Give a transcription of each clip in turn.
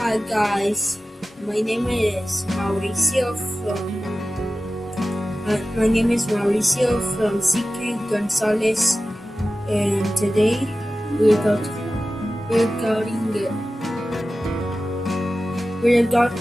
Hi guys, my name is Mauricio from uh, my name is Mauricio from CK Gonzalez, and today we're got we're getting we got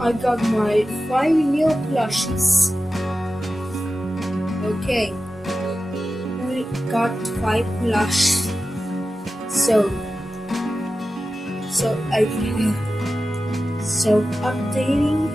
I got my five new plushies. Okay, we got five plush. So so I can so updating.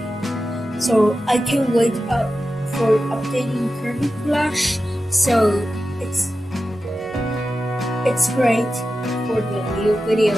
So I can wait up for updating Kirby Flash. So it's it's great for the new video.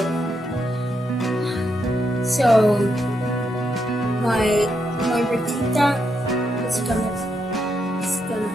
So my my Ratita is gonna is gonna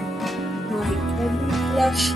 my Kirby Flash.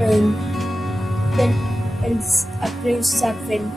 And then and upgrade seven.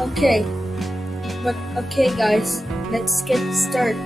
Okay, but okay, guys, let's get started.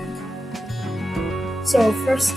So first,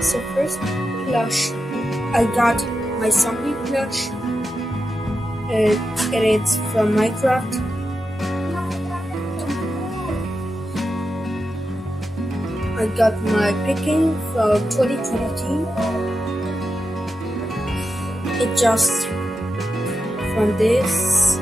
so first plush, I got my zombie plush. It, uh, and it's from Minecraft. I got my picking from 2022. It just from this.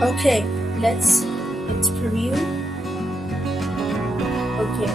Okay let's let's preview. Okay.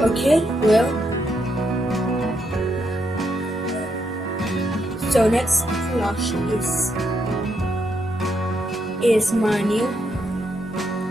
Okay well. So next flush is is my new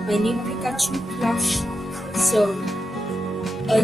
my new Pikachu plush. So I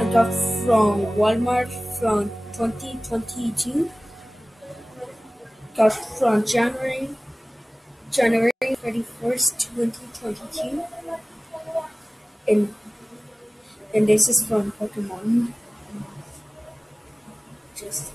I got from Walmart from 2022. Got from January January 31st, 2022. And and this is from Pokemon. Just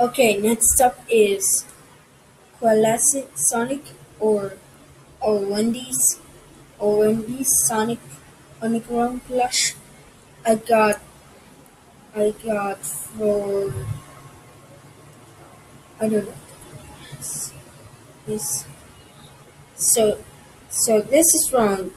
Okay, next up is Classic Sonic or or Wendy's or Wendy's Sonic Underground plush. I got I got for I don't know. This so so this is from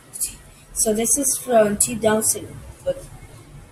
so this is from 2000 but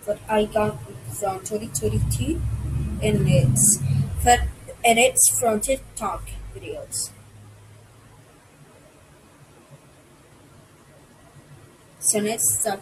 but I got from 2022 and it's but and it's from TikTok videos. So next up,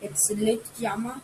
it's Loot Llama.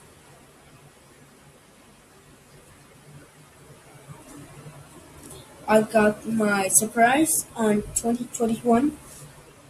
I got my surprise on 2021.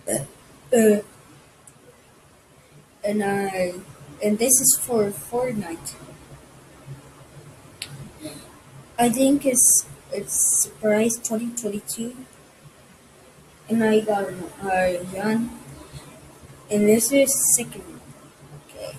Uh, and I and this is for Fortnite. I think it's it's surprise 2022 and I got a Yan and this is second okay.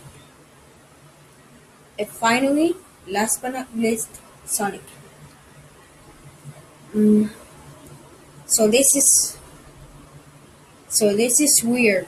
And finally last but not least Sonic. Mm. so this is so this is weird.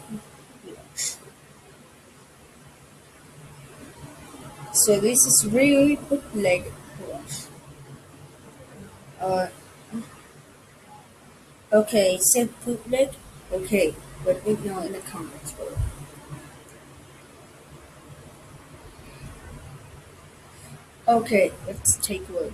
So this is really bootleg uh, okay, said bootleg. Okay, me know in the comments below. Okay, let's take a look.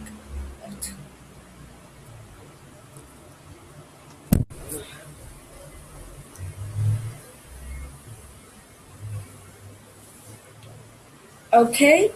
Okay,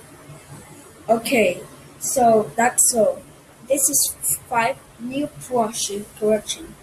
okay, so that's all. This is five new portion correction.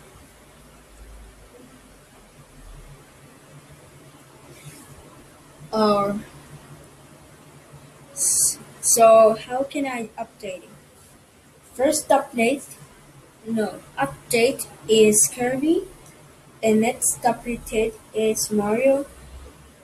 Uh, so how can I update it? First update, no, update is Kirby, and next update is Mario.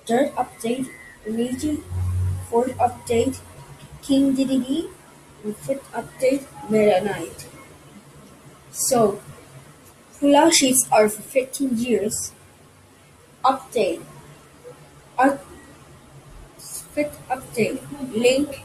Third update, Luigi. Fourth update, King Dedede. And fifth update, Meta Knight. So, plushies are for 15 years, update. Up, fit update. Link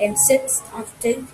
and sixth update.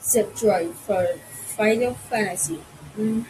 Sephiroth for Final Fantasy. Mm.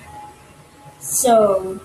So,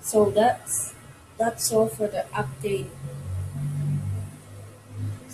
so that's that's all for the update.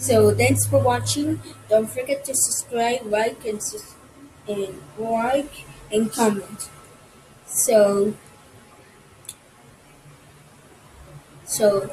So thanks for watching. Don't forget to subscribe, like, and and like and comment. So, so,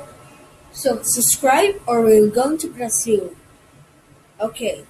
so subscribe or we're going to Brazil. Okay.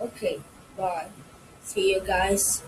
Okay. Bye. See you guys.